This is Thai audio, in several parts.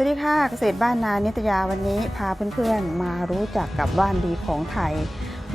สวัสดีค่ะเกษตรบ้านนานิตยาวันนี้พาเพื่อนๆมารู้จักกับว่านดีของไทย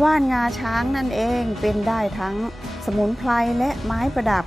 ว่านงาช้างนั่นเองเป็นได้ทั้งสมุนไพรและไม้ประดับ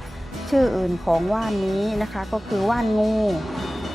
ชื่ออื่นของว่านนี้นะคะ ก็คือว่านงู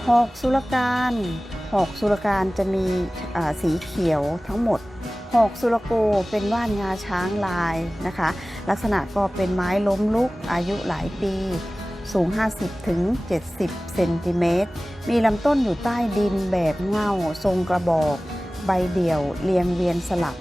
หอกสุรการหอกสุรการจะมีสีเขียวทั้งหมดหอกสุรโกเป็นว่านงาช้างลายนะคะ ลักษณะก็เป็นไม้ล้มลุกอายุหลายปี สูง 50ถึง70 เซนติเมตร มีลำต้นอยู่ใต้ดินแบบเง่าทรงกระบอก ใบเดี่ยวเรียงเวียนสลับ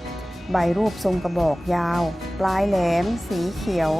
ใบรูปทรงกระบอกยาว ปลายแหลม สีเขียว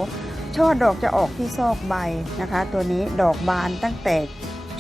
ช่อดอกจะออกที่ซอกใบนะคะ ตัวนี้ดอกบานตั้งแต่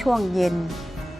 ช่วงเย็น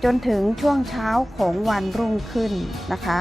จนถึงช่วงเช้าของวันรุ่งขึ้นนะคะ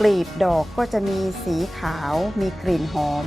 กลีบดอกก็จะมีสีขาว มีกลิ่นหอม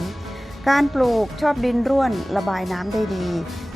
การปลูกชอบดินร่วนระบายน้ำได้ดี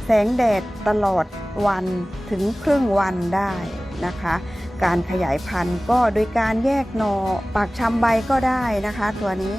แสงแดดตลอดวันถึงครึ่งวันได้นะคะ การขยายพันธุ์ก็โดยการแยกหนอปากชำใบก็ได้นะคะ ตัวนี้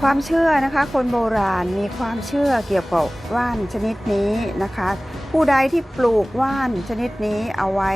ความเชื่อนะคะ คนโบราณมีความเชื่อเกี่ยวกับว่านชนิดนี้นะคะ ผู้ใดที่ปลูกว่านชนิดนี้เอาไว้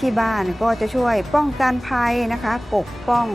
ที่บ้านก็จะช่วยป้องกันภัยนะคะ ปกป้อง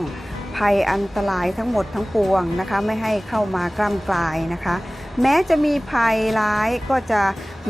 ภัยอันตรายทั้งหมดทั้งปวงนะคะไม่ให้เข้ามากล้ำกลายนะคะ แม้จะมีภัยร้ายก็จะ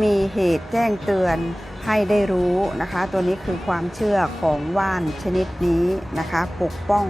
มีเหตุแจ้งเตือนให้ได้รู้นะคะ ตัวนี้คือความเชื่อของว่านชนิดนี้นะคะ ปกป้อง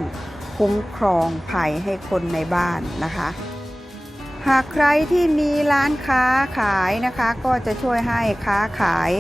คุ้มครองภัยให้คนในบ้านนะคะ หากใครที่มีร้านค้าขายนะคะ ก็จะช่วยให้ค้าขาย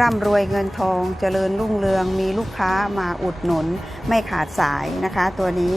ร่ำรวยเงินทองเจริญรุ่งเรืองมีลูกค้ามาอุดหนุนไม่ขาดสายนะคะ ตัวนี้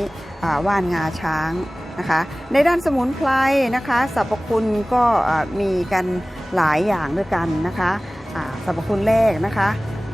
ว่านงาช้างนะคะในด้านสมุนไพรนะคะสรรพคุณก็มีกันหลายอย่างด้วยกันนะคะสรรพคุณแรกนะคะ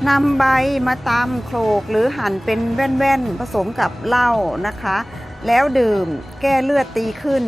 นำใบมาตำโขลกหรือหั่นเป็นแว่นๆ ผสมกับเหล้านะคะ แล้วดื่มแก้เลือดตีขึ้น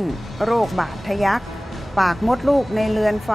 โรคบาดทะยัก ปากมดลูกในเรือนไฟ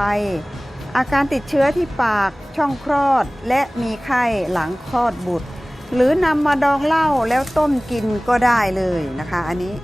อาการติดเชื้อที่ปากช่องคลอดและมีไข้หลังคลอดบุตร หรือนำมาดองเหล้าแล้วต้มกินก็ได้เลยนะคะ อันนี้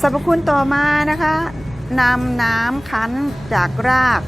สรรพคุณต่อมานะคะนำน้ำคั้นจากราก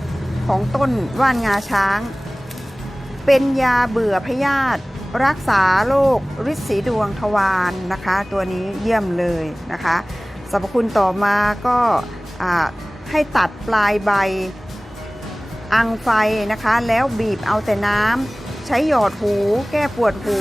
ของต้นว่านงาช้าง เป็นยาเบื่อพยาธิรักษาโรคฤทธิ์สีดวงทวารนะคะ ตัวนี้เยี่ยมเลยนะคะสรรพคุณต่อมาก็ให้ตัดปลายใบอังไฟนะคะ แล้วบีบเอาแต่น้ำ ใช้หยอดหู แก้ปวดหู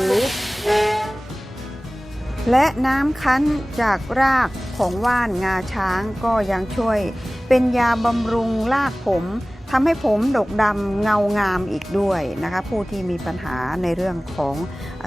และน้ำคั้นจากรากของว่านงาช้างก็ยังช่วย เป็นยาบำรุงรากผมทำให้ผมดกดำเงางามอีกด้วยนะคะ ผู้ที่มีปัญหาในเรื่องของ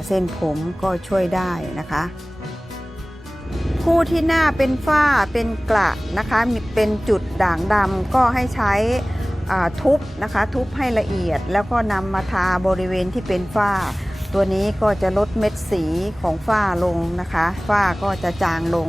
เส้นผมก็ช่วยได้นะคะ ผู้ที่หน้าเป็นฝ้าเป็นกระนะคะเป็นจุดด่างดำก็ให้ใช้ ทุบนะคะทุบให้ละเอียด แล้วก็นำมาทาบริเวณที่เป็นฝ้า ตัวนี้ก็จะลดเม็ดสีของฝ้าลงนะคะฝ้าก็จะจางลง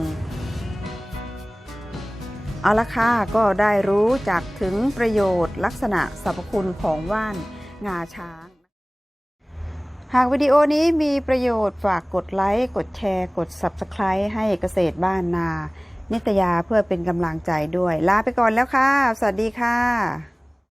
เอาละค่ะก็ได้รู้จักถึงประโยชน์ลักษณะสรรพคุณของว่านงาช้าง หากวิดีโอนี้มีประโยชน์ฝากกดไลค์ กดแชร์ กด Subscribe ให้เกษตรบ้านนา นิตยาเพื่อเป็นกำลังใจด้วย ลาไปก่อนแล้วค่ะ สวัสดีค่ะ